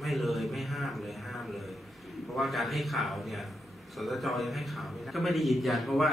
ไม่เลยไม่ห้ามเลยห้ามเลย เพราะว่าการให้ข่าวเนี่ยสตจยังให้ข่าวไม่ได้ก็ไม่ได้ยืนยันเพราะว่า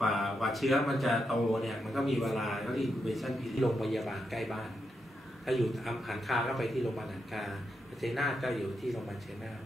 กว่ากว่าเชื้อมันจะโตเนี่ยมันก็มีเวลาก็อินคูเบชันพีที่โรงพยาบาลใกล้บ้าน ถ้าอยู่ทำหันคาก็ไปที่โรงพยาบาลหันคาเชยนาทก็อยู่ที่โรงพยาบาลเชยนาท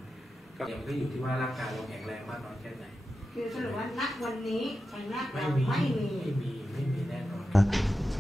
ก็ยังก็อยู่ที่ว่าร่างกายเราแข็งแรงมากน้อยแค่ไหนคือสรุปว่าณวันนี้ชัยนาทไม่เรามีไม่มีไม่มีไม่มีแน่นอน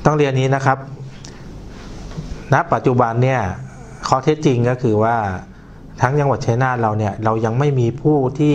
ต้องเรียนนี้นะครับ ณปัจจุบันเนี่ยข้อเท็จจริงก็คือว่า ทั้งจังหวัดชัยนาทเราเนี่ยเรายังไม่มีผู้ที่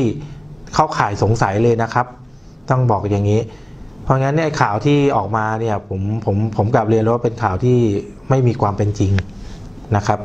เข้าข่ายสงสัยเลยนะครับ ต้องบอกอย่างนี้ เพราะงั้นเนี่ยข่าวที่ออกมาเนี่ยผมผมผมกลับเรียนเลยว่าเป็นข่าวที่ไม่มีความเป็นจริงนะครับ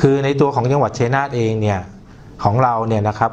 คือในตัวของจังหวัดชัยนาทเองเนี่ยของเราเนี่ยนะครับ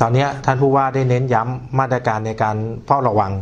ตอนนี้ท่านผู้ว่าได้เน้นย้ำมาตรการในการเฝ้าระวัง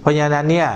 เพราะฉะนั้นเนี่ย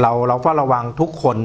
เราเราเฝ้าระวังทุกคน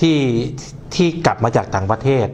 ที่ที่กลับมาจากต่างประเทศ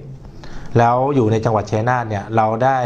แล้วอยู่ในจังหวัดชัยนาทเนี่ยเราได้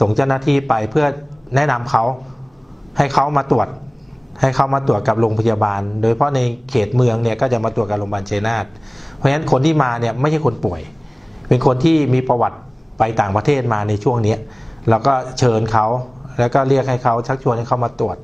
ส่งเจ้าหน้าที่ไปเพื่อแนะนำเขาให้เขามาตรวจ ให้เขามาตรวจกับโรงพยาบาล โดยเฉพาะในเขตเมืองเนี่ยก็จะมาตรวจกับโรงพยาบาลชัยนาทเพราะฉะนั้นคนที่มาเนี่ยไม่ใช่คนป่วย เป็นคนที่มีประวัติไปต่างประเทศมาในช่วงนี้เราก็เชิญเขาแล้วก็เรียกให้เขาชักชวนให้เขามาตรวจ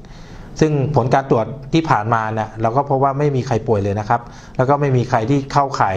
ซึ่งผลการตรวจที่ผ่านมาเนี่ยเราก็พบว่าไม่มีใครป่วยเลยนะครับ แล้วก็ไม่มีใครที่เข้าข่าย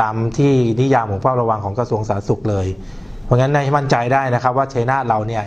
ตามที่นิยามของเฝ้าระวังของกระทรวงสาธารณสุขเลย เพราะงั้นให้มั่นใจได้นะครับว่าชัยนาทเราเนี่ย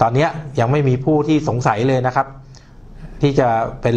ตอนนี้ยังไม่มีผู้ที่สงสัยเลยนะครับ ที่จะเป็น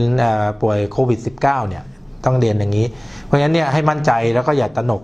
ป่วยโควิด -19 เนี่ยต้องเรียนอย่างนี้ เพราะฉะนั้นเนี่ยให้มั่นใจแล้วก็อย่าตนก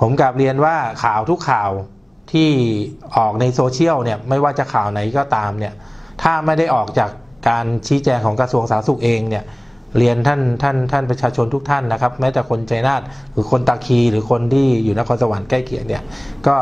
ผมกลับเรียนว่าข่าวทุกข่าวที่ออกในโซเชียลเนี่ยไม่ว่าจะข่าวไหนก็ตามเนี่ยถ้าไม่ได้ออกจากการชี้แจงของกระทรวงสาธารณสุขเองเนี่ย เรียนท่านท่านท่านประชาชนทุกท่านนะครับ แม้แต่คนใจนาทหรือคนตาคีหรือคนที่อยู่นครสวรรค์ใกล้เคียงเนี่ยก็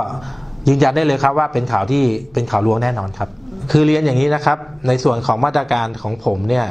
ยืนยันได้เลยครับว่าเป็นข่าวที่เป็นข่าวลวงแน่นอนครับ คือเรียนอย่างนี้นะครับ ในส่วนของมาตรการของผมเนี่ย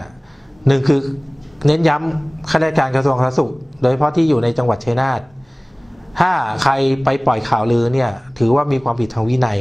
หนึ่งคือเน้นย้ำข้าราชการกระทรวงสาธารณสุข โดยเฉพาะที่อยู่ในจังหวัดชัยนาทถ้าใครไปปล่อยข่าวลือเนี่ยถือว่ามีความผิดทางวินัย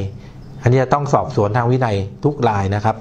อันนี้จะต้องสอบสวนทางวินัยทุกรายนะครับ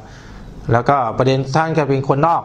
แล้วก็ประเด็นท่านจะเป็นคนนอก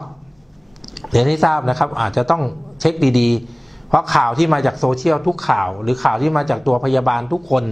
เรียนให้ทราบนะครับ อาจจะต้องเช็คดีๆ เพราะข่าวที่มาจากโซเชียลทุกข่าว หรือข่าวที่มาจากตัวพยาบาลทุกคน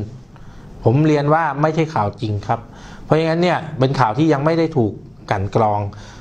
ผมเรียนว่าไม่ใช่ข่าวจริงครับ เพราะงั้นเนี่ยเป็นข่าวที่ยังไม่ได้ถูกกันกรอง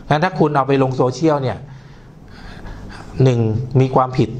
งั้นถ้าคุณเอาไปลงโซเชียลเนี่ยหนึ่งมีความผิด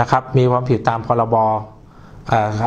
นะครับ มีความผิดตามพรบ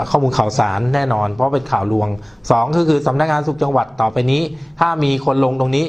ข้อมูลข่าวสารแน่นอน เพราะเป็นข่าวลวงสองก็คือสำนักงานสุขจังหวัดต่อไปนี้ ถ้ามีคนลงตรงนี้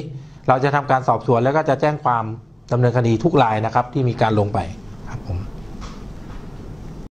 เราจะทำการสอบสวนแล้วก็จะแจ้งความ ดำเนินคดีทุกรายนะครับที่มีการลงไป